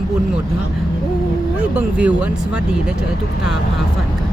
ำบุญหมดเนาะโอ้ยเบังวิวอันสวัสดีแล้วเจอตุ๊กตาพาฝันกัน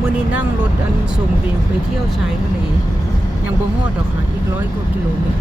มื่อนี้นั่งรถอันสมวิงไปเที่ยวชายทะเลยังบ่ฮอดดอกค่ะอีกร้อยกว่ากิโลเมตร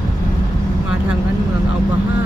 มาทางอันเมืองอัลบาฮา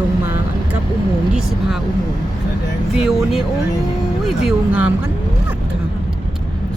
ลงมาอันกับอุโมงค์25อุโมงค์แสดงวิวนี่โอ้ยวิวงามขนาดค่ะ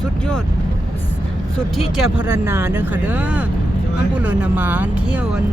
สุดยอด สุดที่จะพรรณนาเด้อค่ะเด้ออันบุรณามาอันเที่ยวอัน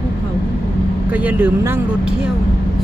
ภูเขาข้างบนก็อย่าลืมนั่งรถเที่ยว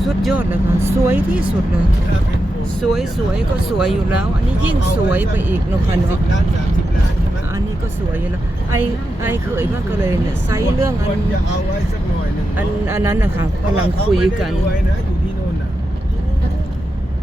สุดยอดเลยค่ะ สวยที่สุดเลยถ้าเป็นผมสวยสวยก็สวยอยู่แล้ว อันนี้ยิ่งสวยไปอีกเนาะค่ะสิเนาะบล้านสามสิบล้านใช่ไหมอันนี้ก็สวยอยู่แล้ว ไอไอเคยมากก็เลยเนี่ยไซส์เรื่องคอันนจะเอาไว้สักหน่อยหนึ่งอันอันนั้นนะคะกำลังคุยกันเพราะว่าเขาไม่ได้รวยนะอยู่ที่โน่นน่ะ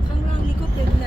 ข้างล่างนี่ก็เป็นใน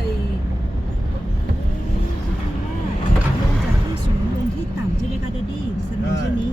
ลงจากที่สูงลงที่ต่ำใช่ไหมคะเดดดี้สนุกเช่นนี้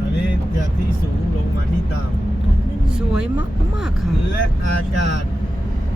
อันนี้จากที่สูงลงมาที่ต่นั่น สวยมากมากๆค่ะำและอากาศ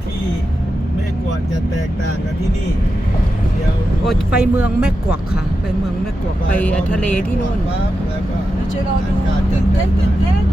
ที่แม่กวดจะแตกต่างกับที่นี่ เดี๋ยวโอ้ยไปเมืองแม่กวักค่ะ ไปเมืองแม่กวักไปทะเลที่โน่นปั๊บแล้วก็เราจะรอดูตื่นเต้นตื่นเต้น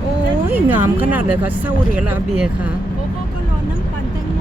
โอ้ยงามขนาดเลยค่ะซาอุดิอาระเบียค่ะ โกโก้ก็รอน้ำปั่นแตงโม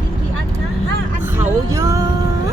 กินกี่อันคะห้าอันเขาเยอ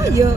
ะ เยอะ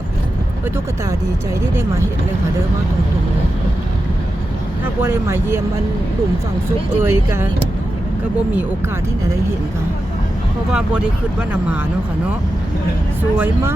ไปตุ๊กตาดีใจที่ได้มาเห็นเลยค่ะเด้อว่าตรงๆเลย ถ้าบ่ได้มาเยี่ยมมันหลุมฝั่งซุปเอยกะก็บ่มีโอกาสที่ไหนได้เห็นค่ะ เพราะว่าบ่ได้คิดว่านามาเนาะค่ะเนาะสวยมา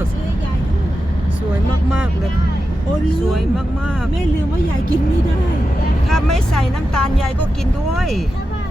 กซื้อให้ยายด้วยสวยมากๆเลยค่ะโอ้ลืสวยมมากแม่ลืมว่ายายกินไม่ได้ๆถ้าไม่ใส่น้ำตาลยายก็กินด้วย ถ้าว่า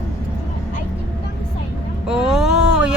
ไอติมต้องใส่น้ำ โอ้ย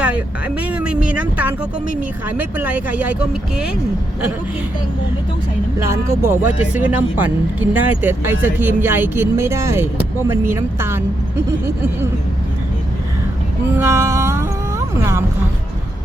าย ไม่ไม่ไม่มีน้ำตาลเขาก็ไม่มีขายไม่เป็นไรค่ะยายก็ไม่กินยายก็กินแตงโมไม่ต้องใส่น้ำตาลร้านก็บอกว่าจะซื้อน้ำปั่นกินได้แต่ไอศครีมยายกินไม่ได้เพราะมันมีน้ำตาลงามงามค่ะ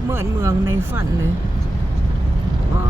เหมือนเมืองในฝันเลยอ๋อ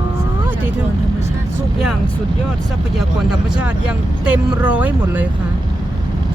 ที่ททุกธรรมชาติทุกอย่างสุดยอดทรัพยากรธรรมชาติยังเต็มร้อยหมดเลยค่ะ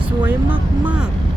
สวยมากๆ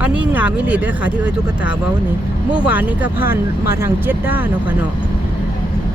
อันนี้งามอิลิดเลยค่ะ ที่เอ้ยตุ๊กตาเว้านี่เมื่อวานนี้ก็ผ่านมาทางเจดด้าเนาะค่ะเนาะ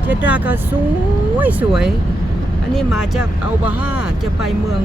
เจดด้าก็สวยสวย อันนี้มาจากอัลบาฮาจะไปเมือง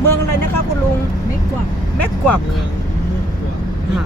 เมืองอะไรนะคะคุณลุงไม่กวักแม่กวักเมืองมุกกวกฮะ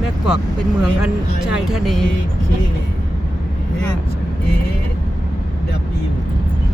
แม่กวักเป็นเมืองอันชายทะเลเคเอเอดับบิว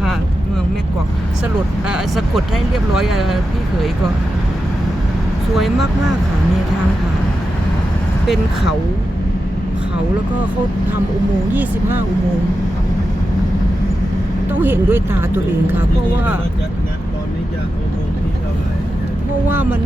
ค่ะเมืองแม่กวักสรุปเอ่อสะกดให้เรียบร้อยเอ่อพี่เขยก็สวยมากๆค่ะเนี่ย ทางผ่าน เป็นเขาเขาแล้วก็เขาทำอุโมงค์25อุโมงค์ต้องเห็นด้วยตาตัวเองค่ะ เพราะว่าจะงัดตอนนี้จะโอโมงที่เท่าไหร่เพราะว่ามัน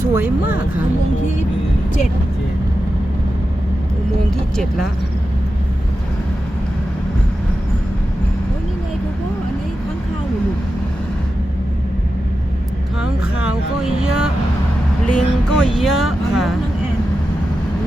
สวยมากค่ะ อุโมงค์ที่เจ็ดเจ็ดอุโมงค์ที่เจ็ดละ โอ้ยนี่ไงโกโก้อันนี้ข้างข้าวหนูลูก ค้างคาวก็เยอะ ลิง ก็เยอะเอาค่ะนกนางแอน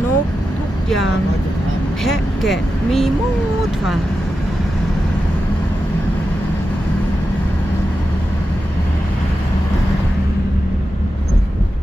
นกทุกอย่างก็จะทแพะแกะมีหมดค่ะ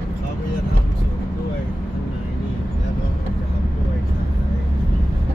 ำเขาก็จะทำสวนกล้วยข้างในนี่แล้วก็จะทำกล้วยขาย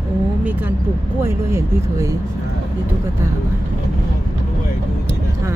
โอ้มีการปลูกกล้วยด้วยเห็นพี่เคยใช่ที่ตุ๊กตาว่ะมะม่วงกล้วยดูที่นะ ค่ะ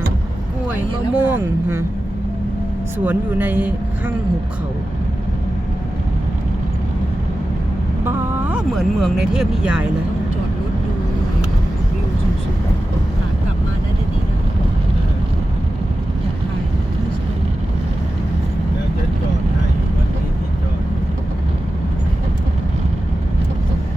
กล้วยมะม่วงฮะ สวนอยู่ในข้างหุบเขาบ้าเหมือนเมืองในเทพนิยายเลยต้องจอดรถดูวิวสูงๆกลับมานะเดดดี้